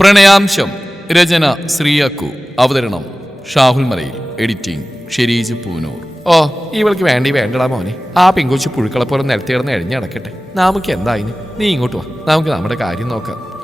പ്രണയാംശം. രചന ശ്രീയക്കു. അവതരണം ഷാഹുൽ മലയിൽ എഡിറ്റിംഗ് ഷെരീജ് പൂനൂർ. ഓ ഇവൾക്ക് വേണ്ടി വേണ്ടടാ മോനെ. ആ പെങ്കൊച്ചു പുഴുക്കളെ പോലെ നിലത്തി കിടന്ന് എഴിഞ്ഞ് നടക്കട്ടെ. നമുക്ക് എന്തായിന്? നീ ഇങ്ങോട്ട് വാ. നമുക്ക് നമ്മുടെ കാര്യം നോക്കാം.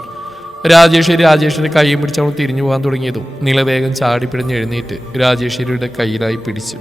രാജേശ്വരി രാജേശ്വരി കൈയും പിടിച്ച് അവൾ തിരിഞ്ഞു പോകാൻ തുടങ്ങിയതും നിലവേഗം ചാടിപ്പിടിഞ്ഞ് എഴുന്നേറ്റ് രാജേശ്വരിയുടെ കയ്യിലായി പിടിച്ചു.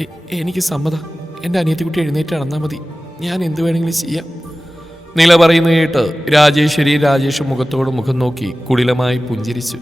"എ- എനിക്ക് സമ്മതം. എന്റെ അനിയത്തിക്കുട്ടി എഴുന്നേറ്റ് നടന്നാൽ മതി. ഞാൻ എന്ത് വേണമെങ്കിലും ചെയ്യാം. നില പറയുന്ന കേട്ട് രാജേശ്വരി രാജേഷ് മുഖത്തോട് മുഖം നോക്കി കുടിലമായി പുഞ്ചിരിച്ചു.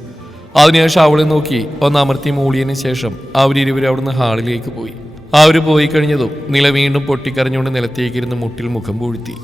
അതിനുശേഷം അവളെ നോക്കി ഒന്ന് അമർത്തി മൂളിയതിനു ശേഷം അവരിരുവരും അവിടുന്ന് ഹാളിലേക്ക് പോയി. അവർ പോയി കഴിഞ്ഞതും നില വീണ്ടും പൊട്ടിക്കരഞ്ഞുകൊണ്ട് നിലത്തേക്കിരുന്ന് മുട്ടിൽ മുഖം പൂഴ്ത്തി.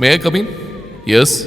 മേ യെസ്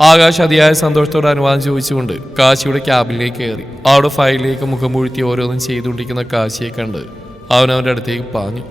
ആകാശ് അതിയായ സന്തോഷത്തോടെ അനുവാദം ചോദിച്ചുകൊണ്ട് കാശിയുടെ ക്യാബിനിലേക്ക് കയറി. അവിടെ ഫയലിലേക്ക് മുഖം പൂഴ്ത്തി ഓരോന്നും ചെയ്തുകൊണ്ടിരിക്കുന്ന കാശിയെ കണ്ട് അവൻ അവന്റെ അടുത്തേക്ക് പാഞ്ഞു.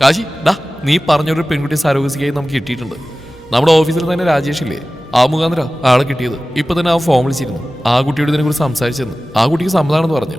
കാശി ഡാ നീ പറഞ്ഞൊരു പെൺകുട്ടി സരോഗസിക്കായി നമുക്ക് കിട്ടിയിട്ടുണ്ട്. നമ്മുടെ ഓഫീസിൽ തന്നെ രാജേഷ് ഇല്ലേ ആ മുഖാന്തര ആളെ കിട്ടിയത്. ഇപ്പൊ തന്നെ ആ ഫോം വിളിച്ചിരുന്നു. ആ കുട്ടിയോട് ഇതിനെ കുറിച്ച് സംസാരിച്ചെന്ന്. ആ കുട്ടിക്ക് സമ്മതമാണെന്ന് പറഞ്ഞു.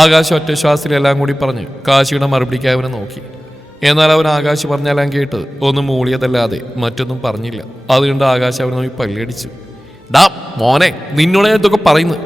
ആകാശ് ഒറ്റ ശ്വാസത്തിലെല്ലാം കൂടി പറഞ്ഞ് കാശിയുടെ മറുപടിക്ക് അവനെ നോക്കി. എന്നാൽ അവൻ ആകാശ് പറഞ്ഞെല്ലാം കേട്ട് ഒന്നും മൂളിയതല്ലാതെ മറ്റൊന്നും പറഞ്ഞില്ല. അതുകൊണ്ട് ആകാശ് അവനെ നോക്കി പല്ലടിച്ചു. ഡാ മോനെ നിന്നോട് ഞാൻ ഇതൊക്കെ പറയുന്നു.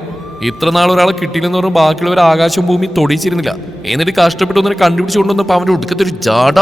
ഇത്ര നാൾ ഒരാളെ കിട്ടിയില്ലെന്ന് പറഞ്ഞ് ബാക്കിയുള്ളവർ ആകാശം ഭൂമി തൊടിച്ചിരുന്നില്ല എന്നിട്ട് കഷ്ടപ്പെട്ട് ഒന്നിനെ കണ്ടുപിടിച്ചു കൊണ്ടുവന്നപ്പോൾ അവന്റെ ഒടുക്കത്തെ ഒരു ജാട.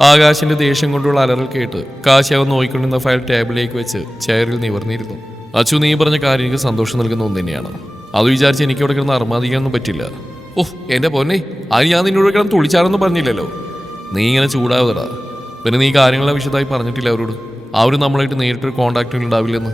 ആകാശിന്റെ ദേഷ്യം കൊണ്ടുള്ള അലറൽ കേട്ട് കാശി അവൻ നോക്കിക്കൊണ്ടിരുന്ന ഫയൽ ടേബിളിലേക്ക് വെച്ച് ചെയറിൽ നിവർന്നിരുന്നു. അച്ചു നീ പറഞ്ഞ കാര്യം എനിക്ക് സന്തോഷം നൽകുന്ന ഒന്ന് തന്നെയാണ്. അത് വിചാരിച്ച് എനിക്ക് ഇവിടെ കിടന്ന് അർമാദിക്കാനൊന്നും പറ്റില്ല. ഓഹ് എന്റെ പൊന്നെ അത് ഞാൻ നിന്നോട് കിടന്ന് തുളിച്ചാണെന്ന് പറഞ്ഞില്ലല്ലോ. നീ ഇങ്ങനെ ചൂടാവതടാ. പിന്നെ നീ കാര്യങ്ങളെ വിശദമായി പറഞ്ഞിട്ടില്ല അവരോട്. അവർ നമ്മളായിട്ട് നേരിട്ടൊരു കോണ്ടാക്റ്റും ഉണ്ടാവില്ലെന്ന്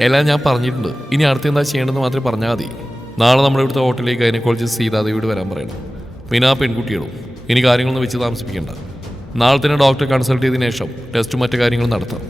എല്ലാം ഞാൻ പറഞ്ഞിട്ടുണ്ട്. ഇനി അടുത്ത് എന്താ ചെയ്യേണ്ടതെന്ന് മാത്രമേ പറഞ്ഞാൽ മതി. നാളെ നമ്മുടെ ഇവിടുത്തെ ഹോട്ടലിലേക്ക് ഗൈനക്കോളജിസ്റ്റ് സീതാദേവിയോട് വരാൻ പറയണം. പിന്നെ ആ പെൺകുട്ടിയോടും ഇനി കാര്യങ്ങളൊന്നും വെച്ച് താമസിപ്പിക്കേണ്ട. നാളെ തന്നെ ഡോക്ടറെ കൺസൾട്ട് ചെയ്തതിനു ശേഷം ടെസ്റ്റും മറ്റു കാര്യങ്ങളും നടത്താം.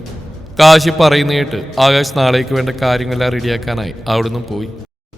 കാശി പറയുന്ന കേട്ട് ആകാശ് നാളേക്ക് വേണ്ട കാര്യങ്ങളെല്ലാം റെഡിയാക്കാനായി അവിടുന്ന് പോയി.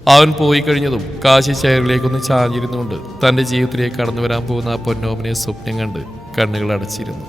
അവൻ പോയി കഴിഞ്ഞതും കാശി ചെയറിലേക്കൊന്ന് ചാഞ്ഞിരുന്നുകൊണ്ട് തന്റെ ജീവിതത്തിലേക്ക് കടന്നു വരാൻ പോകുന്ന ആ പൊന്നോമനെ സ്വപ്നം കണ്ട് കണ്ണുകൾ അടച്ചിരുന്നു.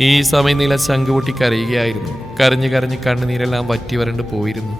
ഈ സമയം നീല ചങ്കുപൊട്ടി കരയുകയായിരുന്നു. കരഞ്ഞു കരഞ്ഞ് കണ്ണുനീരെല്ലാം വറ്റി വരണ്ട് പോയിരുന്നു.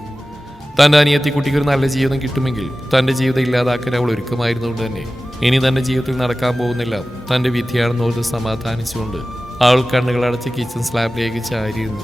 തന്റെ അനിയത്തിക്കുട്ടിക്ക് ഒരു നല്ല ജീവിതം കിട്ടുമെങ്കിൽ തന്റെ ജീവിതം ഇല്ലാതാക്കാൻ അവൾ ഒരുക്കമായിരുന്നുകൊണ്ട് തന്നെ ഇനി തന്റെ ജീവിതത്തിൽ നടക്കാൻ പോകുന്നില്ല. തന്റെ വിധിയാണെന്ന് ഓർത്ത് സമാധാനിച്ചുകൊണ്ട് അവൾ കണ്ണുകൾ അടച്ച് കിച്ചൺ സ്ലാബിലേക്ക് ചാരിയിരുന്നു.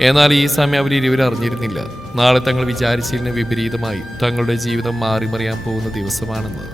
എന്നാൽ ഈ സമയം അവർ ഇരുവരും അറിഞ്ഞിരുന്നില്ല. നാളെ തങ്ങൾ വിചാരിച്ചതിന് വിപരീതമായി തങ്ങളുടെ ജീവിതം മാറിമറിയാൻ പോകുന്ന ദിവസമാണെന്ന്.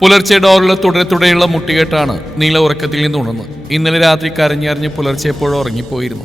പുലർച്ചെ ഡോറിലെ തുടരെ തുടരെയുള്ള മുട്ടുകെട്ടാണ് നീല ഉറക്കത്തിൽ നിന്ന് ഉണർന്ന് ഇന്നലെ രാത്രി കരഞ്ഞറിഞ്ഞ് പുലർച്ചെ എപ്പോഴും ഉറങ്ങിപ്പോയിരുന്നു.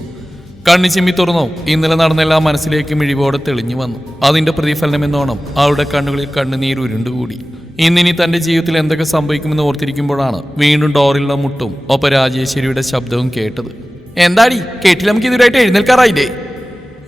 കണ്ണി ചിമ്മി തുറന്നോ. ഇന്നലെ നടന്നെല്ലാം മനസ്സിലേക്ക് മിഴിവോടെ തെളിഞ്ഞു വന്നു. അതിന്റെ പ്രതിഫലനമെന്നോണം അവളുടെ കണ്ണുകളിൽ കണ്ണുനീർ ഉരുണ്ടുകൂടി. ഇന്നിനി തന്റെ ജീവിതത്തിൽ എന്തൊക്കെ സംഭവിക്കുമെന്ന് ഓർത്തിരിക്കുമ്പോഴാണ് വീണ്ടും ഡോറിലുള്ള മുട്ടും ഒപ്പം രാജേശ്വരിയുടെ ശബ്ദവും കേട്ടത്. എന്താടി? കേട്ടില്ല നമുക്ക് ഇതുവരായിട്ട് എഴുന്നേൽക്കാറായില്ലേ?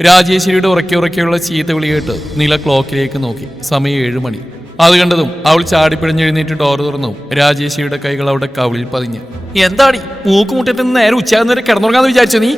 രാജേശ്വരിയുടെ ഉറക്കെ ഉറക്കെയുള്ള ചീത്ത വിളി കേട്ട് നില ക്ലോക്കിലേക്ക് നോക്കി. സമയം ഏഴു മണി. അത് കണ്ടതും അവൾ ചാടിപ്പിഴഞ്ഞെഴുന്നേറ്റ് ഡോർ തുറന്നു രാജേശ്വരിയുടെ കൈകൾ അവിടെ കവിളിൽ പതിഞ്ഞ്. എന്താടി? മൂക്കുമുട്ടത്തിൽ നിന്ന് നേരെ ഉച്ചയാകുന്ന വരെ കിടന്നുറങ്ങാന്ന് വിചാരിച്ചു നീ?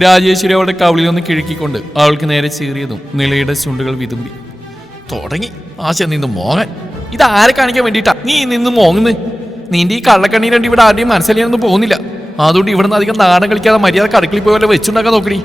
രാജേശ്വരി അവളുടെ കവിളിൽ ഒന്ന് കിഴുക്കിക്കൊണ്ട് അവൾക്ക് നേരെ ചീറിയതും നിലയുടെ ചുണ്ടുകൾ വിതുമ്പി. തുടങ്ങി. ആശ നിന്ന് മോങ്ങാൻ ഇത് ആരെ കാണിക്കാൻ വേണ്ടിയിട്ടാ? നീ നിന്ന് മോങ്ങുന്നു. നിന്റെ ഈ കള്ളക്കണ്ണി രണ്ട് ഇവിടെ ആരുടെയും മനസ്സിലാനൊന്നും പോകുന്നില്ല. അതുകൊണ്ട് ഇവിടുന്ന് അധികം നാടൻ കളിക്കാതെ മര്യാദ കടക്കിളി പോലെ വെച്ചുണ്ടാക്കാൻ നോക്കണി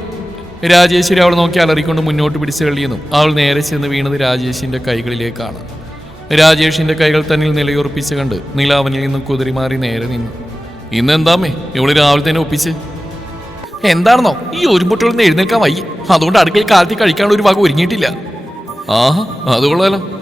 രാജേശ്വരി അവൾ നോക്കി അലറിക്കൊണ്ട് മുന്നോട്ട് പിടിച്ച് കളിയുന്നു അവൾ നേരെ ചെന്ന് വീണത് രാജേഷിന്റെ കൈകളിലേക്കാണ്. രാജേഷിന്റെ കൈകൾ തന്നിൽ നിലയുറപ്പിച്ച് കണ്ട് നില നിന്ന് കുതിരി മാറി നേരെ നിന്നു. ഇന്നെന്താമേ ഇവൾ രാവിലെ തന്നെ ഒപ്പിച്ച്. എന്താണെന്നോ? ഈ ഒരു നിന്ന് എഴുന്നേൽക്കാൻ വയ്യ. അതുകൊണ്ട് അടുക്കളയിൽ കാലത്തിൽ കഴിക്കാനുള്ള ഒരു ഭാഗം ഒരുങ്ങിയിട്ടില്ല. ആഹാ അത് കൊള്ളാലോ.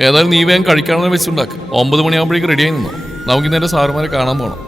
ഏതായാലും നീ വേഗം കഴിക്കാണെന്ന് വെച്ചുണ്ടാക്ക് ഒമ്പത് മണിയാകുമ്പോഴേക്ക് റെഡിയായി നിന്നോ? നമുക്ക് ഇന്നെ സാറുമാരെ കാണാൻ പോകണം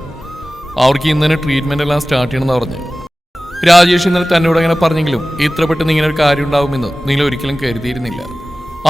അവർക്ക് ഇന്ന് തന്നെ ട്രീറ്റ്മെന്റ് എല്ലാം സ്റ്റാർട്ട് ചെയ്യണമെന്ന് പറഞ്ഞു രാജേഷ് ഇന്നലെ തന്നോട് അങ്ങനെ പറഞ്ഞെങ്കിലും ഇത്ര പെട്ടെന്ന് ഇങ്ങനെ ഒരു കാര്യം ഉണ്ടാവുമെന്ന് നീല ഒരിക്കലും കരുതിയിരുന്നില്ല.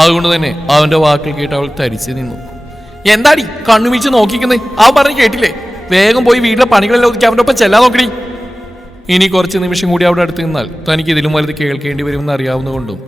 അതുകൊണ്ട് തന്നെ അവന്റെ വാക്കിൽ കേട്ട് അവൾ തരിച്ചു നിന്നു. എന്താടി കണ്ണു വീഴ്ച നോക്കിക്കുന്നേ അവൻ പറഞ്ഞ് കേട്ടില്ലേ? വേഗം പോയി വീട്ടിലെ പണികളെല്ലാം ഒതുക്കി അവന്റെ ഒപ്പം ചെല്ലാൻ നോക്കണി ഇനി കുറച്ച് നിമിഷം കൂടി അവിടെ അടുത്ത് നിന്നാൽ തനിക്ക് ഇതിലും വലുത് കേൾക്കേണ്ടി വരുമെന്ന് അറിയാവുന്നതുകൊണ്ടും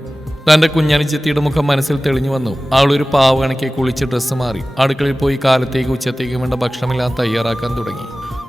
തന്റെ കുഞ്ഞാനിച്ചെത്തിയുടെ മുഖം മനസ്സിൽ തെളിഞ്ഞു വന്നു. അവൾ ഒരു പാവ കണക്കെ കുളിച്ച് ഡ്രസ്സ് മാറി. അടുക്കളയിൽ പോയി കാലത്തേക്ക് ഉച്ചത്തേക്ക് വേണ്ട ഭക്ഷണമെല്ലാം തയ്യാറാക്കാൻ തുടങ്ങി.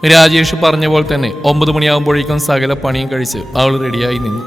രാജേഷ് പറഞ്ഞ പോലെ തന്നെ ഒമ്പത് മണിയാകുമ്പോഴേക്കും സകല പണിയും കഴിച്ച് അവൾ റെഡിയായി നിന്നു.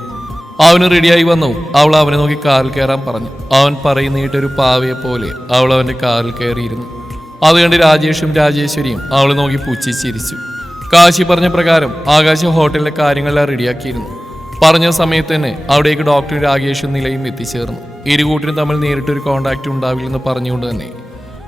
അവന് റെഡിയായി വന്നു. അവൾ അവനെ നോക്കി കാറിൽ കയറാൻ പറഞ്ഞു. അവൻ പറയുന്നേട്ടൊരു പാവയെ പോലെ അവൾ അവന്റെ കാറിൽ കയറിയിരുന്നു. അത് കണ്ട് രാജേഷും രാജേശ്വരിയും അവളെ നോക്കി പുച്ഛിച്ചിരിച്ചു കാശി പറഞ്ഞ പ്രകാരം ആകാശ ഹോട്ടലിലെ കാര്യങ്ങളെല്ലാം റെഡിയാക്കിയിരുന്നു. പറഞ്ഞ സമയത്ത് തന്നെ അവിടേക്ക് ഡോക്ടർ രാകേഷും നിലയും എത്തിച്ചേർന്നു. ഇരുകൂട്ടരും തമ്മിൽ നേരിട്ടൊരു കോണ്ടാക്റ്റ് ഉണ്ടാവില്ലെന്ന് പറഞ്ഞുകൊണ്ട് തന്നെ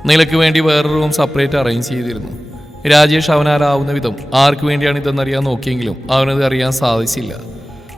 നിലയ്ക്ക് വേണ്ടി വേറെ റൂം സെപ്പറേറ്റ് അറേഞ്ച് ചെയ്തിരുന്നു. രാജേഷ് അവനാരാവുന്ന വിധം ആർക്ക് വേണ്ടിയാണ് ഇതെന്നറിയാൻ നോക്കിയെങ്കിലും അവനത് അറിയാൻ സാധിച്ചില്ല.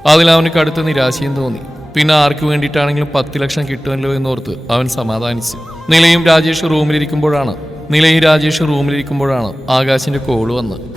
അതിൽ അവന് കടുത്ത നിരാശയും തോന്നി. പിന്നെ ആർക്ക് വേണ്ടിയിട്ടാണെങ്കിലും പത്ത് ലക്ഷം കിട്ടുമല്ലോ എന്നോർത്ത് അവൻ സമാധാനിച്ചു. നിലയും രാജേഷ് റൂമിലിരിക്കുമ്പോഴാണ് നിലയും രാജേഷ് റൂമിലിരിക്കുമ്പോഴാണ് ആകാശിന്റെ കോൾ വന്ന്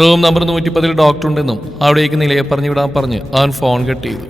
റൂം നമ്പർ നൂറ്റിപ്പതിൽ ഡോക്ടർ ഉണ്ടെന്നും അവിടേക്ക് നിലയെ പറഞ്ഞു വിടാൻ പറഞ്ഞ് അവൻ ഫോൺ കട്ട് ചെയ്തു.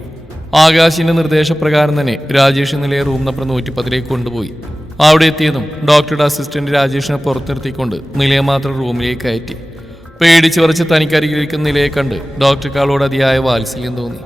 ആകാശിന്റെ നിർദ്ദേശപ്രകാരം തന്നെ രാജേഷ് നിലയെ റൂം നമ്പർ നൂറ്റി പതിലേക്ക് കൊണ്ടുപോയി. അവിടെ എത്തിയതും ഡോക്ടറുടെ അസിസ്റ്റന്റ് രാജേഷിനെ പുറത്തു നിർത്തിക്കൊണ്ട് നിലയെ മാത്രം റൂമിലേക്ക് കയറ്റി. പേടിച്ചു വരച്ച് തനിക്കരികിലിരിക്കുന്ന നിലയെ കണ്ട് ഡോക്ടർക്ക് അവളോട് അതിയായ വാത്സല്യം തോന്നി.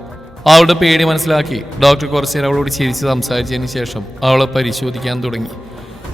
അവളുടെ പേടി മനസ്സിലാക്കി ഡോക്ടർ കുറച്ചു നേരം അവളോട് ചിരിച്ച് സംസാരിച്ചതിന് ശേഷം അവളെ പരിശോധിക്കാൻ തുടങ്ങി.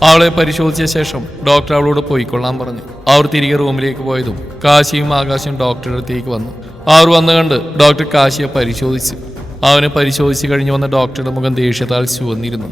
അവളെ പരിശോധിച്ച ശേഷം ഡോക്ടർ അവളോട് പോയിക്കൊള്ളാൻ പറഞ്ഞു. അവർ തിരികെ റൂമിലേക്ക് പോയതും കാശിയും ആകാശും ഡോക്ടറുടെ അടുത്തേക്ക് വന്നു. അവർ വന്നു കണ്ട് ഡോക്ടർ കാശിയെ പരിശോധിച്ചു. അവനെ പരിശോധിച്ച് കഴിഞ്ഞ് വന്ന ഡോക്ടറുടെ മുഖം ദേഷ്യത്താൽ ചുവന്നിരുന്നു.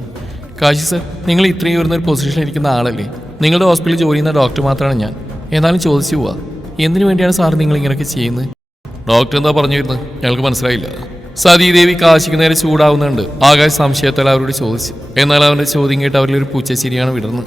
കാശി സർ നിങ്ങൾ ഇത്രയും ഉയർന്ന ഒരു പൊസിഷനിൽ ഇരിക്കുന്ന ആളല്ലേ? നിങ്ങളുടെ ഹോസ്പിറ്റലിൽ ജോലി ചെയ്യുന്ന ഡോക്ടർ മാത്രമാണ് ഞാൻ. എന്നാലും ചോദിച്ചു പോവാ. എന്തിനു വേണ്ടിയാണ് സാർ നിങ്ങൾ ഇങ്ങനെയൊക്കെ ചെയ്യുന്നത്? ഡോക്ടർ എന്താ പറഞ്ഞു വരുന്നത് ഞങ്ങൾക്ക് മനസ്സിലായില്ല. സതീദേവി കാശിക്ക് നേരെ ചൂടാവുന്നുണ്ട്. ആകാശ് സംശയത്താൽ അവരോട് ചോദിച്ചു. എന്നാൽ അവന്റെ ചോദ്യം കേട്ട് അവരിൽ ഒരു പൂച്ചശ്ശേരിയാണ് വിടുന്നത്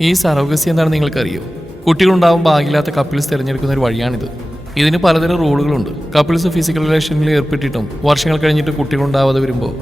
ഈ സറോഗസി എന്താണെന്ന് നിങ്ങൾക്കറിയോ? കുട്ടികളുണ്ടാവുമ്പോൾ ഭാഗ്യമില്ലാത്ത കപ്പിൾസ് തിരഞ്ഞെടുക്കുന്ന ഒരു വഴിയാണിത്. ഇതിന് പലതരം റോളുകളുണ്ട്. കപ്പിൾസ് ഫിസിക്കൽ റിലേഷനിൽ ഏർപ്പെട്ടിട്ടും വർഷങ്ങൾ കഴിഞ്ഞിട്ട് കുട്ടികളുണ്ടാവാതെ വരുമ്പോൾ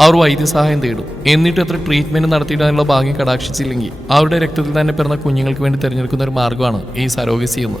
അവർ വൈദ്യസഹായം തേടും. എന്നിട്ട് എത്ര ട്രീറ്റ്മെന്റ് നടത്തിയിടാനുള്ള ഭാഗ്യം കടാക്ഷിച്ചില്ലെങ്കിൽ അവരുടെ രക്തത്തിൽ തന്നെ പിറന്ന കുഞ്ഞുങ്ങൾക്ക് വേണ്ടി തിരഞ്ഞെടുക്കുന്ന ഒരു മാർഗമാണ് ഈ സരോഗസി എന്ന്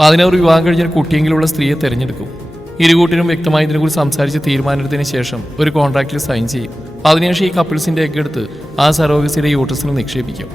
അതിനവർ വിവാഹം കഴിഞ്ഞൊരു കുട്ടിയെങ്കിലുള്ള സ്ത്രീയെ തിരഞ്ഞെടുക്കും. ഇരുകൂട്ടിനും വ്യക്തമായി ഇതിനെക്കുറിച്ച് സംസാരിച്ച് തീരുമാനത്തിന് ശേഷം ഒരു കോൺട്രാക്റ്റിൽ സൈൻ ചെയ്യും. അതിനുശേഷം ഈ കപ്പിൾസിന്റെ ഒക്കെ എടുത്ത് ആ സരോഗസിയുടെ യൂട്ടസിൽ നിക്ഷേപിക്കും.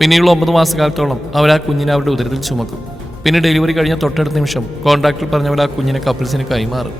പിന്നീടുള്ള ഒമ്പത് മാസക്കാലത്തോളം അവർ ആ കുഞ്ഞിനെ അവരുടെ ഉദരത്തിൽ ചുമക്കും. പിന്നെ ഡെലിവറി കഴിഞ്ഞ തൊട്ടടുത്ത നിമിഷം കോൺട്രാക്റ്റിൽ പറഞ്ഞവർ ആ കുഞ്ഞിനെ കപ്പിൾസിന് കൈമാറും.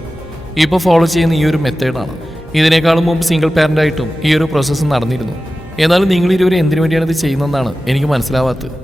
ഇപ്പോൾ ഫോളോ ചെയ്യുന്ന ഈ ഒരു മെത്തേഡാണ് ഇതിനേക്കാളും മുമ്പ് സിംഗിൾ പാരന്റ് ആയിട്ടും ഈ ഒരു പ്രോസസ്സ് നടന്നിരുന്നു. എന്നാലും നിങ്ങൾ ഇരുവരും എന്തിനു വേണ്ടിയാണ് ഇത് ചെയ്യുന്നതെന്നാണ് എനിക്ക് മനസ്സിലാവാത്തത്.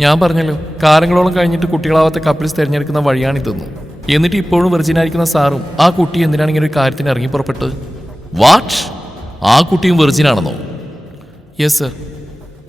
ഞാൻ പറഞ്ഞല്ലോ കാലങ്ങളോളം കഴിഞ്ഞിട്ട് കുട്ടികളാവാത്ത കപ്പിൾസ് തിരഞ്ഞെടുക്കുന്ന വഴിയാണിതെന്ന്. എന്നിട്ട് ഇപ്പോഴും വെർജിനായിരിക്കുന്ന സാറും ആ കുട്ടി എന്തിനാണ് ഇങ്ങനെ ഒരു കാര്യത്തിന് ഇറങ്ങി പുറപ്പെട്ടത്? വാട്ട് ആ കുട്ടിയും വെർജിനാണെന്നോ യെസ് സർ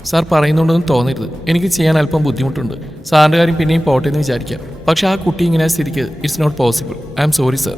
സാർ പറയുന്നുണ്ടെന്ന് തോന്നരുത്. എനിക്ക് ചെയ്യാൻ അല്പം ബുദ്ധിമുട്ടുണ്ട്. സാറിന്റെ കാര്യം പിന്നെയും പോട്ടെ എന്ന് വിചാരിക്കാം. പക്ഷേ ആ കുട്ടി ഇങ്ങനെ സ്ഥിതിക്ക് it's not possible I am sorry sir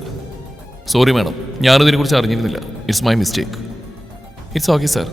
sorry madam ഞാനിതിനെക്കുറിച്ച് അറിഞ്ഞിരുന്നില്ല. It's my mistake it's okay sir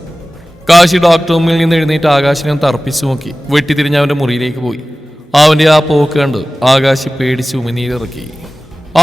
Kashi doctor റൂമിൽ നിന്ന് എഴുന്നേറ്റ് ആകാശിനെ തറപ്പിച്ചു നോക്കി. വെട്ടിത്തിരിഞ്ഞ് അവന്റെ മുറിയിലേക്ക് പോയി. അവന്റെ ആ പോക്ക് കണ്ട് ആകാശ് പേടിച്ച് ഉമിനീരിറക്കി.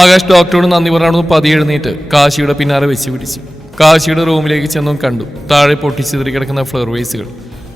ആകാശ് ഡോക്ടറോട് നന്ദി പറഞ്ഞു പതിയെ എഴുന്നേറ്റ് കാശിയുടെ പിന്നാലെ വെച്ച് പിടിച്ചു. കാശിയുടെ റൂമിലേക്ക് ചെന്നും കണ്ടു താഴെ പൊട്ടിച്ചിതറി കിടക്കുന്ന ഫ്ലവർ വേസുകൾ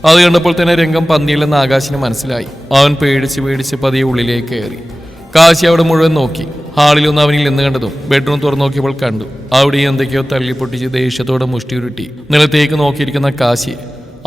അത് കണ്ടപ്പോൾ തന്നെ രംഗം പന്തിയില്ലെന്ന് ആകാശിന് മനസ്സിലായി. അവൻ പേടിച്ച് പേടിച്ച് പതിയെ ഉള്ളിലേക്ക് കയറി. കാശി അവിടെ മുഴുവൻ നോക്കി. ഹാളിലൊന്ന് അവനിൽ എന്ന് കണ്ടതും ബെഡ്റൂം തുറന്നു നോക്കിയപ്പോൾ കണ്ടു. അവിടെ എന്തൊക്കെയോ തള്ളിപ്പൊട്ടിച്ച് ദേഷ്യത്തോടെ മുഷ്ടി ഉരുട്ടി നിലത്തേക്ക് നോക്കിയിരിക്കുന്ന കാശി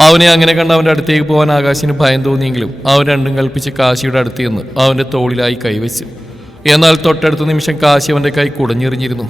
അവനെ അങ്ങനെ കണ്ട് അവന്റെ അടുത്തേക്ക് പോകാൻ ആകാശിന് ഭയം തോന്നിയെങ്കിലും അവൻ രണ്ടും കൽപ്പിച്ച് കാശിയുടെ അടുത്ത് നിന്ന് അവന്റെ തോളിലായി കൈവച്ചു. എന്നാൽ തൊട്ടടുത്ത നിമിഷം കാശി അവന്റെ കൈ കുടഞ്ഞെറിഞ്ഞിരുന്നു.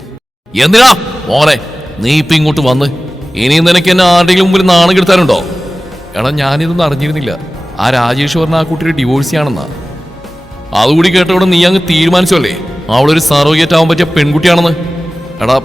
എന്തിനാ മോനെ നീ ഇപ്പം ഇങ്ങോട്ട് വന്ന്? ഇനിയും നിനക്ക് എന്നെ ആരുടെയും മുമ്പിൽ നാണം കെടുത്താനുണ്ടോ? എടാ ഞാനിതൊന്നും അറിഞ്ഞിരുന്നില്ല. ആ രാജേഷ് പറഞ്ഞ ആ കുട്ടിയുടെ ഡിവോഴ്സി ആണെന്നാ. അതുകൂടി കേട്ടവിടെ നീ അങ്ങ് തീരുമാനിച്ചല്ലേ അവളൊരു സറോഗേറ്റ് ആവാൻ പറ്റിയ പെൺകുട്ടിയാണെന്ന്. എടാ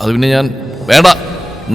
അത് പിന്നെ ഞാൻ വേണ്ട.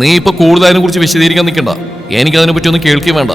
നീ ഇപ്പൊ കൂടുതലതിനെ കുറിച്ച് വിശദീകരിക്കാൻ നിൽക്കണ്ട. എനിക്കതിനെ പറ്റി ഒന്നും കേൾക്കുകയും വേണ്ട.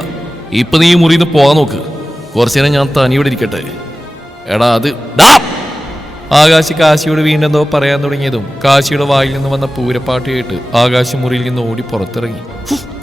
ഇപ്പൊ നീ നിന്ന് പോകാൻ നോക്ക്. കുറച്ചു നേരം ഞാൻ തനിയോടെ ഇരിക്കട്ടെ. എടാ അത് ഡാ! ആകാശ് കാശിയോട് വീണ്ടും എന്തോ പറയാൻ തുടങ്ങിയതും കാശിയുടെ വായിൽ നിന്ന് വന്ന പൂരപ്പാട്ട് കേട്ട് ആകാശ് മുറിയിൽ നിന്ന് ഓടി പുറത്തിറങ്ങി.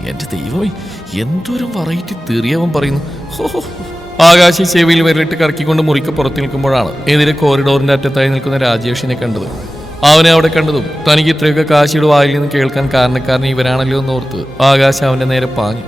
എന്റെ ദൈവമേ എന്തോരം വെറൈറ്റി തെറിയവൻ പറയുന്നു. ആകാശി ചെവിയിൽ വിരലിട്ട് കറക്കിക്കൊണ്ട് മുറിക്ക് പുറത്ത് നിൽക്കുമ്പോഴാണ് എതിരെ കോറിഡോറിന്റെ അറ്റത്തായി നിൽക്കുന്ന രാജേഷിനെ കണ്ടത്. അവനെ അവിടെ കണ്ടതും തനിക്ക് ഇത്രയൊക്കെ കാശിയുടെ വായിൽ നിന്ന് കേൾക്കാൻ കാരണക്കാരൻ ഇവരാണല്ലോ എന്ന് ഓർത്ത് ആകാശ് അവന്റെ നേരെ പാഞ്ഞു.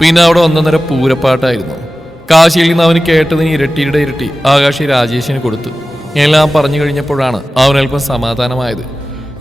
പിന്നെ അവിടെ ഒന്നൊന്നര പൂരപ്പാട്ടായിരുന്നു. കാശിയിൽ നിന്ന് അവന് കേട്ടതിന് ഇരട്ടിയുടെ ഇരട്ടി ആകാശി രാജേഷിന് കൊടുത്തു. എല്ലാം പറഞ്ഞു കഴിഞ്ഞപ്പോഴാണ് അവനൽപ്പം സമാധാനമായത്.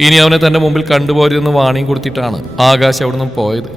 ഇനി അവനെ തന്റെ മുമ്പിൽ കണ്ടുപോരുതെന്ന് വാണിയും കൊടുത്തിട്ടാണ് ആകാശ് അവിടെ നിന്നും പോയത്.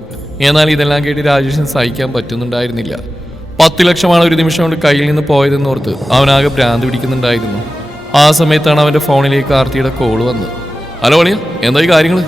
എന്നാൽ ഇതെല്ലാം കേട്ട് രാജേഷൻ സഹിക്കാൻ പറ്റുന്നുണ്ടായിരുന്നില്ല. പത്ത് ലക്ഷമാണ് ഒരു നിമിഷം കൊണ്ട് കയ്യിൽ നിന്ന് പോയതെന്നോർത്ത് അവനാകെ ഭ്രാന്ത് പിടിക്കുന്നുണ്ടായിരുന്നു. ആ സമയത്താണ് അവന്റെ ഫോണിലേക്ക് ആർത്തിയുടെ കോൾ വന്നത്. ഹലോ വളിയ എന്തായി കാര്യങ്ങൾ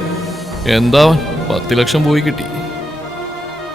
എന്താ അവൻ? പത്ത് ലക്ഷം പോയി കിട്ടി.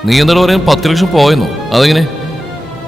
നീ എന്താ പറയാൻ പത്ത് ലക്ഷം പോയെന്നോ? അതെങ്ങനെ?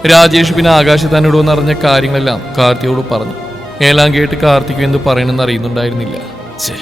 രാജേഷ് പിന്നെ ആകാശ് തന്നോട് വന്നറിഞ്ഞ കാര്യങ്ങളെല്ലാം കാർത്തിയോട് പറഞ്ഞു. എല്ലാം കേട്ട് കാർത്തിക് എന്ത് പറയണമെന്ന് അറിയുന്നുണ്ടായിരുന്നില്ല. ഛേ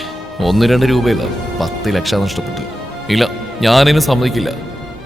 ഒന്ന് രണ്ട് രൂപയില്ല. പത്ത് ലക്ഷം നഷ്ടപ്പെട്ടു. ഇല്ല ഞാനിന് സമ്മതിക്കില്ല.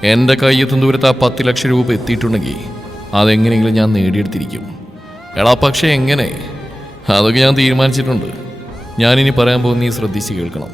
എന്റെ കയ്യെത്തും ദൂരത്ത് ആ പത്ത് ലക്ഷം രൂപ എത്തിയിട്ടുണ്ടെങ്കിൽ അതെങ്ങനെയെങ്കിലും ഞാൻ നേടിയെടുത്തിരിക്കും. എടാ പക്ഷേ എങ്ങനെ? അതൊക്കെ ഞാൻ തീരുമാനിച്ചിട്ടുണ്ട്. ഞാനിനി പറയാൻ പോകുന്ന നീ ശ്രദ്ധിച്ച് കേൾക്കണം.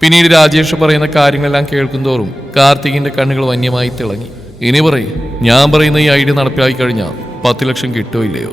പിന്നീട് രാജേഷ് പറയുന്ന കാര്യങ്ങളെല്ലാം കേൾക്കുന്തോറും കാർത്തികിന്റെ കണ്ണുകൾ വന്യമായി തിളങ്ങി. ഇനി പറയും ഞാൻ പറയുന്ന ഈ ഐഡിയ നടപ്പിലാക്കി കഴിഞ്ഞാൽ പത്ത് ലക്ഷം കിട്ടോ ഇല്ലയോ?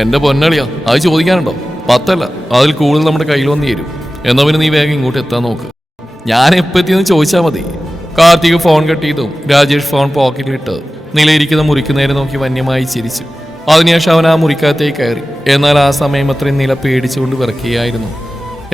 എന്റെ പൊന്നളിയാ അത് ചോദിക്കാനുണ്ടോ? പത്തല്ല അതിൽ കൂടുതൽ നമ്മുടെ കയ്യിൽ വന്നു തരും എന്നാ പിന്നെ നീ വേഗം ഇങ്ങോട്ട് എത്താൻ നോക്ക്. ഞാൻ എപ്പോൾ എത്തിയെന്ന് ചോദിച്ചാൽ മതി. കാർത്തിക് ഫോൺ കട്ട് ചെയ്തും രാജേഷ് ഫോൺ പോക്കറ്റിലിട്ട് നിലയിരിക്കുന്ന മുറിക്കുന്നേരെ നോക്കി വന്യമായി ചിരിച്ചു. അതിനുശേഷം അവൻ ആ മുറിക്കകത്തേക്ക് കയറി. എന്നാൽ ആ സമയം അത്രയും നില പേടിച്ചുകൊണ്ട് വിറക്കുകയായിരുന്നു.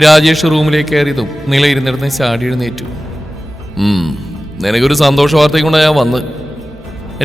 രാജേഷ് റൂമിലേക്ക് കയറിയതും നില ഇരുന്നിടന്ന് ചാടി എഴുന്നേറ്റു. നിനക്കൊരു സന്തോഷ വാർത്തയും കൊണ്ട് ഞാൻ വന്ന്.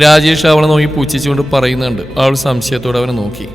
രാജേഷ് അവളെ നോക്കി പുച്ഛിച്ചുകൊണ്ട് പറയുന്നുണ്ട്. അവൾ സംശയത്തോടെ അവനെ നോക്കി.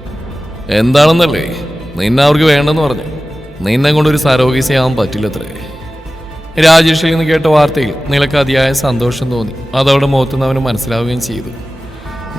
എന്താണെന്നല്ലേ? നിന്നെ അവർക്ക് വേണ്ടെന്ന് പറഞ്ഞു. നിന്നെ കൊണ്ടൊരു സരോഗീസയാവാൻ പറ്റില്ലത്രേ. രാജേഷിൽ നിന്ന് കേട്ട വാർത്തയിൽ നിനക്ക് അതിയായ സന്തോഷം തോന്നി. അതവളുടെ മുഖത്തുനിന്ന് അവന് മനസ്സിലാവുകയും ചെയ്തു.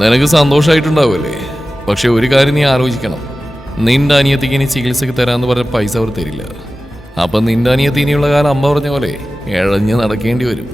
നിനക്ക് സന്തോഷമായിട്ടുണ്ടാവുമല്ലേ പക്ഷെ ഒരു കാര്യം നീ ആലോചിക്കണം. നിന്റെ അനിയത്തിക്ക് ഇനി ചികിത്സക്ക് തരാമെന്ന് പറഞ്ഞ പൈസ അവർ തരില്ല. അപ്പം നിന്റെ അനിയത്തി ഇനിയുള്ള കാലം അമ്മ പറഞ്ഞ പോലെ ഇഴഞ്ഞ് നടക്കേണ്ടി വരും.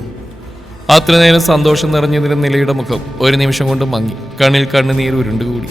അത്ര നേരം സന്തോഷം നിറഞ്ഞതിന് നിലയുടെ മുഖം ഒരു നിമിഷം കൊണ്ട് മങ്ങി. കണ്ണിൽ കണ്ണുനീർ ഉരുണ്ടുകൂടി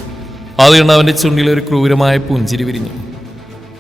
അതുകൊണ്ട് അവന്റെ ചുണ്ടിൽ ഒരു ക്രൂരമായ പുഞ്ചിരി വിരിഞ്ഞു.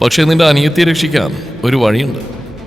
പക്ഷേ നിന്റെ അനിയത്തിയെ രക്ഷിക്കാൻ ഒരു വഴിയുണ്ട്.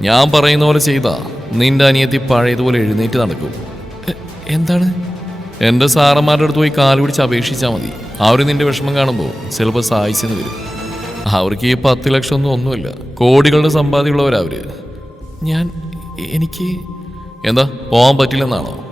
ഞാൻ പറയുന്ന പോലെ ചെയ്താ നിന്റെ അനിയത്തി പഴയതുപോലെ എഴുന്നേറ്റ് നടക്കും. എന്താണ്? എന്റെ സാറന്മാരുടെ അടുത്ത് പോയി കാലുപിടിച്ച് അപേക്ഷിച്ചാൽ മതി. അവർ നിന്റെ വിഷമം കാണുമ്പോൾ ചിലപ്പോൾ സഹായിച്ചെന്ന് വരും. അവർക്ക് ഈ പത്ത് ലക്ഷം ഒന്നും ഒന്നുമില്ല. കോടികളുടെ സമ്പാദ്യമുള്ളവരാ അവർ. ഞാൻ എനിക്ക് എന്താ? പോകാൻ പറ്റില്ലെന്നാണോ?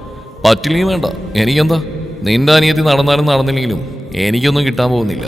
പറ്റില്ലെങ്കിൽ വേണ്ട. എനിക്കെന്താ? നിന്റെ അനിയത്തി നടന്നാലും നടന്നില്ലെങ്കിലും എനിക്കൊന്നും കിട്ടാൻ പോകുന്നില്ല.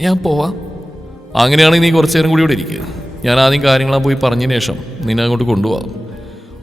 ഞാൻ പോവാം. അങ്ങനെയാണെങ്കിൽ നീ കുറച്ചു നേരം കൂടി ഇവിടെ ഇരിക്കുക ഞാൻ ആദ്യം കാര്യങ്ങളാ പോയി പറഞ്ഞതിന് ശേഷം നിന്നെ അങ്ങോട്ട് കൊണ്ടുപോകാം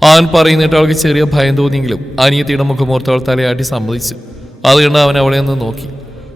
അവൻ പറയുന്നിട്ട് അവൾക്ക് ചെറിയ ഭയം തോന്നിയെങ്കിലും അനിയത്തിയുടെ മുഖമോർത്തവൾ തലയാട്ടി സമ്മതിച്ചു. അത് കണ്ട് അവൻ അവളെ ഒന്ന് നോക്കി.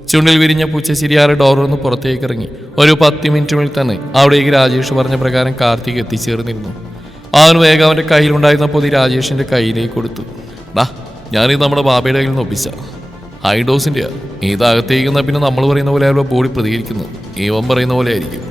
ചുണ്ടിൽ വിരിഞ്ഞ പൂച്ചശിരിയാറ് ഡോറിൽ നിന്ന് പുറത്തേക്ക് ഇറങ്ങി. ഒരു പത്ത് മിനിറ്റിനുള്ളിൽ തന്നെ അവിടേക്ക് രാജേഷ് പറഞ്ഞ പ്രകാരം കാർത്തിക് എത്തിച്ചേർന്നിരുന്നു. അവൻ വേഗം അവന്റെ കയ്യിലുണ്ടായിരുന്ന പൊതി രാജേഷിന്റെ കയ്യിലേക്ക് കൊടുത്തു. ഡാ ഞാനിത് നമ്മുടെ ബാബയുടെ കയ്യിൽ നിന്ന് ഒപ്പിച്ച. ഹൈ ഡോസിന്റെയാ ഇതകത്തേക്കുന്ന പിന്നെ നമ്മൾ പറയുന്ന പോലെ അയാളുടെ ബോഡി പ്രതികരിക്കുന്നു. ഇവൻ പറയുന്ന പോലെ ആയിരിക്കും.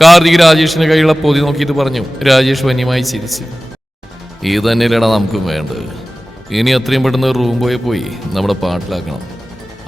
കാർത്തിക് രാജേഷിന്റെ കയ്യിലുള്ള പൊതി നോക്കിയിട്ട് പറഞ്ഞു. രാജേഷ് വന്യമായി ചിരിച്ചു. ഇത് തന്നെയല്ലേടാ നമുക്കും വേണ്ടത്. ഇനി അത്രയും പെട്ടെന്ന് റൂം പോയി പോയി നമ്മുടെ പാട്ടിലാക്കണം.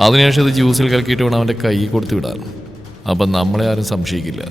അതിനുശേഷം ഇത് ജ്യൂസിൽ കലക്കിയിട്ട് വേണം അവന്റെ കൈ കൊടുത്തു വിടാൻ. അപ്പം നമ്മളെ ആരും സംശയിക്കില്ല.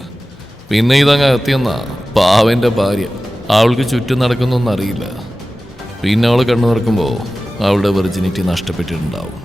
പിന്നെ ഇതങ്ങ് എത്തിയെന്നാ പാവന്റെ ഭാര്യ. അവൾക്ക് ചുറ്റും നടക്കുന്നൊന്നും അറിയില്ല. പിന്നെ അവൾ കണ്ണു നിറക്കുമ്പോൾ അവളുടെ വെർജിനിറ്റി നഷ്ടപ്പെട്ടിട്ടുണ്ടാവും.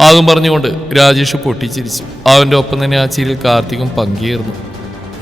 ആകും പറഞ്ഞുകൊണ്ട് രാജേഷ് പൊട്ടിച്ചിരിച്ചു. അവന്റെ ഒപ്പം തന്നെ ആ ചിരിയിൽ കാർത്തികും പങ്കുചേർന്നു.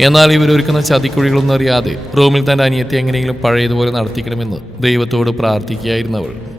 എന്നാൽ ഇവരൊരുക്കുന്ന ചതിക്കുഴികളൊന്നും അറിയാതെ റൂമിൽ തന്റെ അനിയത്തെ എങ്ങനെയെങ്കിലും പഴയതുപോലെ നടത്തിക്കണമെന്ന് ദൈവത്തോട് പ്രാർത്ഥിക്കുകയായിരുന്നു അവൾ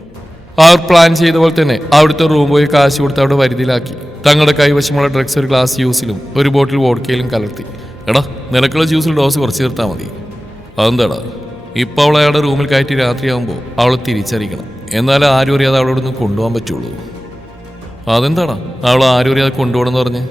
അവർ പ്ലാൻ ചെയ്ത പോലെ തന്നെ അവിടുത്തെ റൂം പോയി കാശ് കൊടുത്ത് അവിടെ വരുതിയിലാക്കി തങ്ങളുടെ കൈവശമുള്ള ഡ്രഗ്സ് ഒരു ഗ്ലാസ് ജ്യൂസിലും ഒരു ബോട്ടിൽ വോഡ്കയിലും കലർത്തി. എടാ നിനക്കുള്ള ജ്യൂസിൽ ഡോസ് കുറച്ച് തീർത്താൽ മതി. അതെന്താടാ? ഇപ്പം അവൾ അയാളുടെ റൂമിൽ കയറ്റി രാത്രിയാകുമ്പോൾ അവളെ തിരിച്ചറിയിക്കണം. എന്നാലേ ആരും അറിയാതെ അവളോട് ഒന്ന് കൊണ്ടുപോകാൻ പറ്റുള്ളൂ. അതെന്താടാ? അവൾ ആരും അറിയാതെ കൊണ്ടുപോകണമെന്ന് പറഞ്ഞ്?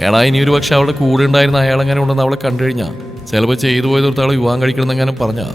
എടാ ഇനി ഒരു പക്ഷെ അവളുടെ കൂടെ ഉണ്ടായിരുന്ന അയാളെങ്ങനെ ഉണ്ടെന്ന് അവളെ കണ്ടു കഴിഞ്ഞാൽ ചിലപ്പോൾ ചെയ്തു പോയതോർത്ത് അവൾ വിവാഹം കഴിക്കണമെന്നെങ്ങനെ പറഞ്ഞാൽ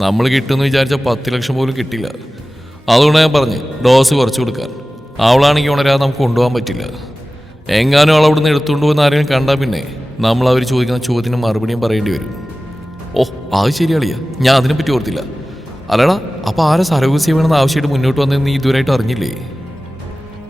നമ്മൾ കിട്ടുമെന്ന് വിചാരിച്ച പത്ത് ലക്ഷം പോലും കിട്ടില്ല. അതുകൊണ്ട് ഞാൻ പറഞ്ഞു ഡോസ് കുറച്ച് കൊടുക്കാൻ. അവളാണെങ്കിൽ ഉണരാതെ നമുക്ക് കൊണ്ടുപോകാൻ പറ്റില്ല. എങ്ങാനും അവൾ അവിടുന്ന് എടുത്തുകൊണ്ട് പോകുന്ന ആരെങ്കിലും കണ്ടാൽ പിന്നെ നമ്മൾ അവർ ചോദിക്കുന്ന ചോദ്യത്തിന് മറുപടിയും പറയേണ്ടി വരും. ഓ അത് ശരിയാളിയാ ഞാൻ അതിനെപ്പറ്റി ഓർത്തില്ല. അല്ലടാ അപ്പോൾ ആരെ സർവീസ് വേണമെന്ന് ആവശ്യമായിട്ട് മുന്നോട്ട് വന്നതെന്ന് നീ ഇതുവരായിട്ട് അറിഞ്ഞില്ലേ?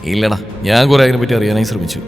ഇല്ലടാ ഞാൻ കുറേ അതിനെപ്പറ്റി അറിയാനായി ശ്രമിച്ചു.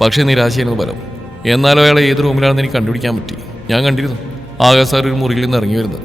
പക്ഷേ നിരാശയായിരുന്നു ഫലം. എന്നാലും അയാളെ ഏത് റൂമിലാണെന്ന് എനിക്ക് കണ്ടുപിടിക്കാൻ പറ്റി. ഞാൻ കണ്ടിരുന്നു ആകാശ് സാർ ഒരു മുറിയിൽ നിന്ന് ഇറങ്ങി വരുന്നത്.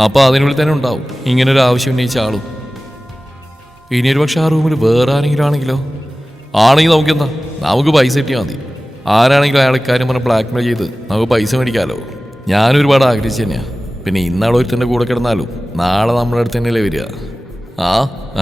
അപ്പോൾ അതിനുള്ളിൽ തന്നെ ഉണ്ടാവും. ഇങ്ങനൊരു ആവശ്യം ഉന്നയിച്ച ആളും. ഇനി ഒരു ആ റൂമിൽ വേറെ ആരെങ്കിലും ആണെങ്കിലോ? ആണെങ്കിൽ നമുക്കെന്താ? നമുക്ക് പൈസ കിട്ടിയാൽ മതി. ആരാണെങ്കിലും അയാളെ കാര്യം പറഞ്ഞ് ബ്ലാക്ക് മെയിൽ ചെയ്ത് നമുക്ക് പൈസ മേടിക്കാമല്ലോ ഞാനൊരുപാട് ആഗ്രഹിച്ചു തന്നെയാ. പിന്നെ ഇന്നാൾ ഒരുത്തന്റെ കൂടെ കിടന്നാലും നാളെ നമ്മുടെ അടുത്ത് തന്നെയല്ലേ വരിക. ആ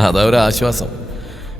അതാ ഒരു ആശ്വാസം.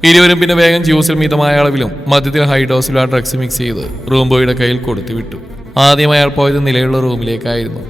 ഇരുവരും പിന്നെ വേഗം ജ്യൂസിൽ മിതമായ അളവിലും മധ്യത്തിൽ ഹൈ ഡോസിലും ആ ഡ്രഗ്സ് മിക്സ് ചെയ്ത് റൂം ബോയുടെ കയ്യിൽ കൊടുത്തു വിട്ടു. ആദ്യം അയാൾ പോയത് നിലയുള്ള റൂമിലേക്കായിരുന്നു.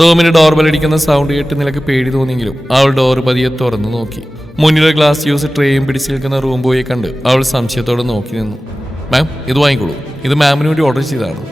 റൂമിന് ഡോർ അടിക്കുന്ന സൗണ്ട് കേട്ട് നിലയ്ക്ക് പേടി തോന്നിയെങ്കിലും അവൾ ഡോർ പതിയെ തുറന്നു നോക്കി. മുന്നിലെ ഗ്ലാസ് യൂസ് ട്രേയും പിടിച്ചു നിൽക്കുന്ന റൂം ബോയെ കണ്ട് അവൾ സംശയത്തോടെ നോക്കി നിന്നു. മാം ഇത് വാങ്ങിക്കോളൂ. ഇത് മാമിന് വേണ്ടി ഓർഡർ ചെയ്തതാണ്.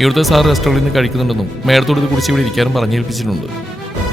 ഇവിടുത്തെ സാർ റെസ്റ്റോറന്റിൽ നിന്ന് കഴിക്കുന്നുണ്ടെന്നും മേഡത്തോട് ഇത് കുടിച്ച് ഇവിടെ ഇരിക്കാനും പറഞ്ഞേൽപ്പിച്ചിട്ടുണ്ട്.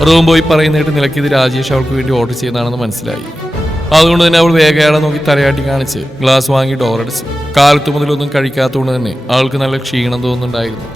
റൂം ബോയ് പറയുന്നതായിട്ട് നിലയ്ക്ക് ഇത് രാജേഷ് അവൾക്ക് വേണ്ടി ഓർഡർ ചെയ്യുന്നതാണെന്ന് മനസ്സിലായി. അതുകൊണ്ട് തന്നെ അവൾ വേഗയാളെ നോക്കി തലയാട്ടി കാണിച്ച് ഗ്ലാസ് വാങ്ങി ഡോർ അടച്ചു. കാലത്ത് മുതലൊന്നും കഴിക്കാത്തതുകൊണ്ട് തന്നെ അവൾക്ക് നല്ല ക്ഷീണം തോന്നുന്നുണ്ടായിരുന്നു.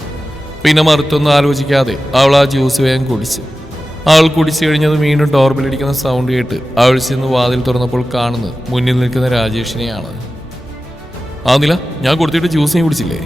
പിന്നെ മറുത്തൊന്നും ആലോചിക്കാതെ അവൾ ആ ജ്യൂസ് വേഗം കുടിച്ചു. അവൾ കുടിച്ചു കഴിഞ്ഞത് വീണ്ടും ഡോർബിലടിക്കുന്ന സൗണ്ട് കേട്ട് അവൾ ചെന്ന് വാതിൽ തുറന്നപ്പോൾ കാണുന്നത് മുന്നിൽ നിൽക്കുന്ന രാജേഷിനെയാണ്. ആന്നില്ല ഞാൻ കൊടുത്തിട്ട് ജ്യൂസ് നീ കുടിച്ചില്ലേ?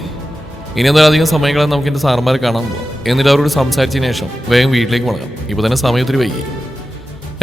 ഇനി എന്താ അധികം സമയങ്ങളെ നമുക്ക് എന്റെ സാറന്മാരെ കാണാൻ പോകാം എന്നിട്ട് അവരോട് സംസാരിച്ചതിന് ശേഷം വേഗം വീട്ടിലേക്ക് മടങ്ങാം. ഇപ്പൊ തന്നെ സമയത്തിന് വൈകി.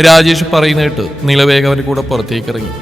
രാജേഷ് പറയുന്നതായിട്ട് നിലവേഗം അവന്റെ കൂടെ പുറത്തേക്ക് ഇറങ്ങി.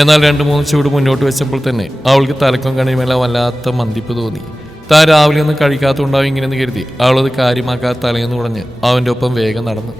എന്നാൽ രണ്ട് മൂന്ന് ചൂട് മുന്നോട്ട് വെച്ചപ്പോൾ തന്നെ അവൾക്ക് തലക്കം കണിയുമെല്ലാം വല്ലാത്ത മന്തിപ്പ് തോന്നി. താൻ രാവിലെ ഒന്നും കഴിക്കാത്തതുണ്ടാവും ഇങ്ങനെയെന്ന് കരുതി. അവളത് കാര്യമാക്കാതെ തലയെന്ന് പറഞ്ഞ് അവന്റെ ഒപ്പം വേഗം നടന്നു.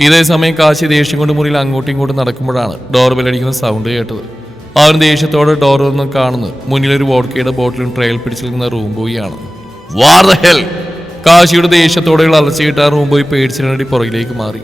ഇതേ സമയം കാശി ദേഷ്യം കൊണ്ട് മുറിയിൽ അങ്ങോട്ടും ഇങ്ങോട്ടും നടക്കുമ്പോഴാണ് ഡോർ ബെല്ലടിക്കുന്ന സൗണ്ട് കേട്ടത്. അവൻ ദേഷ്യത്തോടെ ഡോർ ഒന്ന് കാണുന്നു. മുന്നിലൊരു വോഡ്കയുടെ ബോട്ടിലും ട്രെയിൽ പിടിച്ചു നിൽക്കുന്ന റൂം ബോയിയാണ് വാർ കാശിയുടെ ദേഷ്യത്തോടെയുള്ള അലർച്ചയിട്ട് ആ റൂം ബോയ് പേടിച്ചിടണ്ടി പുറകിലേക്ക് മാറി.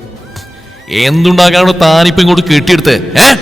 എന്തുണ്ടാക്കാനോ താനിപ്പം ഇങ്ങോട്ട് കെട്ടിയെടുത്തേ? ഏ?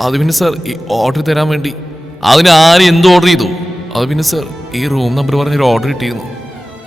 അത് പിന്നെ സാർ ഓർഡർ തരാൻ വേണ്ടി. അതിന് ആര് എന്ത് ഓർഡർ ചെയ്തു? അത് പിന്നെ സാർ ഈ റൂം നമ്പർ പറഞ്ഞൊരു ഓർഡർ കിട്ടിയിരുന്നു.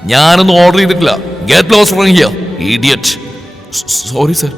ഞാനൊന്നും ഓർഡർ ചെയ്തിട്ടില്ല. Get lost here idiot sorry sir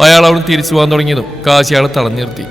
അയാൾ അവിടെ തിരിച്ചു പോകാൻ തുടങ്ങിയതും. കാശി അയാളെ തടഞ്ഞു നിർത്തി.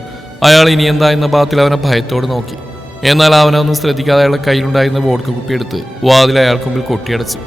അയാൾ ഇനി എന്താ എന്ന ഭാഗത്തിൽ അവനെ ഭയത്തോട് നോക്കി. എന്നാൽ അവനൊന്നും ശ്രദ്ധിക്കാതെ അയാളുടെ കയ്യിലുണ്ടായിരുന്ന വോഡ്ക കുപ്പിയെടുത്ത് വാതിൽ അയാൾക്ക് മുമ്പിൽ കൊട്ടിയടച്ചു.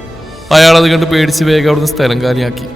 അയാൾ അത് കണ്ട് പേടിച്ച് വേഗം അവിടുന്ന് സ്ഥലം കാലിയാക്കി.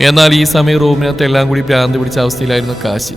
എന്നാൽ ഈ സമയം റൂമിനകത്ത് എല്ലാം കൂടി ഭ്രാന്ത് പിടിച്ച അവസ്ഥയിലായിരുന്നു കാശി.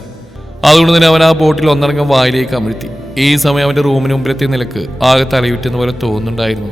അതുകൊണ്ട് തന്നെ അവൻ ആ ബോട്ടിൽ ഒന്നടങ്കം വായിലേക്ക് അമഴ്ത്തി. ഈ സമയം അവന്റെ റൂമിന് മുമ്പിലെത്തിയ നിലയ്ക്ക് ആകെ തലയുറ്റുന്ന പോലെ തോന്നുന്നുണ്ടായിരുന്നു.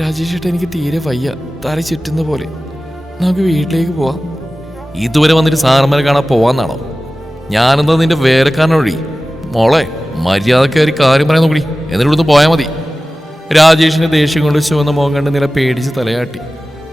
രാജേഷ് എനിക്ക് തീരെ വയ്യ. തല ചുറ്റുന്ന പോലെ. നമുക്ക് വീട്ടിലേക്ക് പോവാം. ഇതുവരെ വന്നിട്ട് സാറന്മാരെ കാണാൻ പോവാന്നാണോ? ഞാനെന്താ നിന്റെ വേലക്കാരനൊഴി? മോളെ മര്യാദക്കാരി കാര്യം പറയാൻ നോക്കി. എന്നിട്ട് ഇവിടുന്ന് പോയാൽ മതി. രാജേഷിന്റെ ദേഷ്യം കൊണ്ട് ചുവന്ന മുഖം കണ്ട് നില പേടിച്ച് തലയാട്ടി.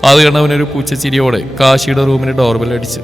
അത് കണ്ട് അവനൊരു പൂച്ചച്ചിരിയോടെ കാശിയുടെ റൂമിന് ഡോർബെൽ അടിച്ചു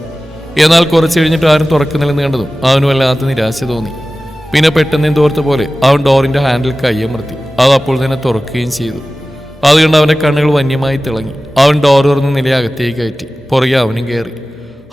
എന്നാൽ കുറച്ച് കഴിഞ്ഞിട്ട് ആരും തുറക്കുന്നില്ലെന്ന് കണ്ടതും അവന് വല്ലാത്ത നിരാശ തോന്നി. പിന്നെ പെട്ടെന്ന് എന്തോർത്ത പോലെ അവൻ ഡോറിന്റെ ഹാൻഡിൽ കയ്യമർത്തി. അത് അപ്പോൾ തന്നെ തുറക്കുകയും ചെയ്തു. അതുകൊണ്ട് അവന്റെ കണ്ണുകൾ വന്യമായി തിളങ്ങി. അവൻ ഡോർ തുറന്ന് നില അകത്തേക്ക് കയറ്റി. പുറകെ അവനും കയറി.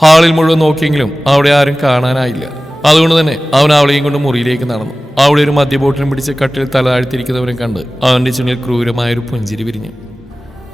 ഹാളിൽ മുഴുവൻ നോക്കിയെങ്കിലും അവിടെ ആരും കാണാനായില്ല. അതുകൊണ്ട് തന്നെ അവൻ അവളെയും കൊണ്ട് മുറിയിലേക്ക് നടന്നു. അവിടെ ഒരു മദ്യബോട്ടിനും പിടിച്ച് കട്ടിൽ തലതാഴ്ത്തിരിക്കുന്നവരെ കണ്ട് അവന്റെ ചുണിൽ ക്രൂരമായൊരു പുഞ്ചിരി വിരിഞ്ഞു.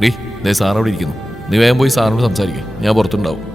ഡീ ദേ സാർ അവിടെ ഇരിക്കുന്നു. നീ വേഗം പോയി സാറിനോട് സംസാരിക്കും. ഞാൻ പുറത്തുണ്ടാവും.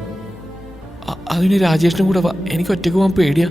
അതിന് രാജേഷിനും കൂടെ വാ. എനിക്ക് ഒറ്റയ്ക്ക് പോകാൻ പേടിയാ.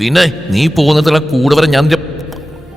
പിന്നെ നീ പോകുന്നതിലെ കൂടെ വരെ ഞാൻ നിന്റെ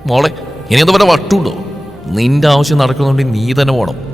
മോളെ ഇനി എന്താ പറയുക വട്ടുണ്ടോ? നിന്റെ ആവശ്യം നടക്കുന്നതുകൊണ്ട് നീ തന്നെ പോണം.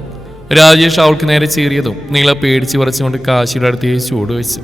രാജേഷ് അവൾക്ക് നേരെ ചീറിയതും നീളെ പേടിച്ച് പറിച്ചുകൊണ്ട് കാശിയുടെ അടുത്തേക്ക് ചൂട് വെച്ചു.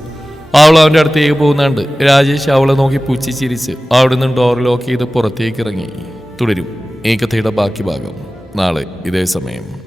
അവൾ അവന്റെ അടുത്തേക്ക് പോകുന്നുണ്ട് രാജേഷ് അവളെ നോക്കി പുച്ഛിച്ചിരിച്ച് അവിടെ നിന്ന് ഡോർ ലോക്ക് ചെയ്ത് പുറത്തേക്ക് ഇറങ്ങി. തുടരും. ഈ കഥയുടെ ബാക്കി ഭാഗം. നാളെ ഇതേ സമയം.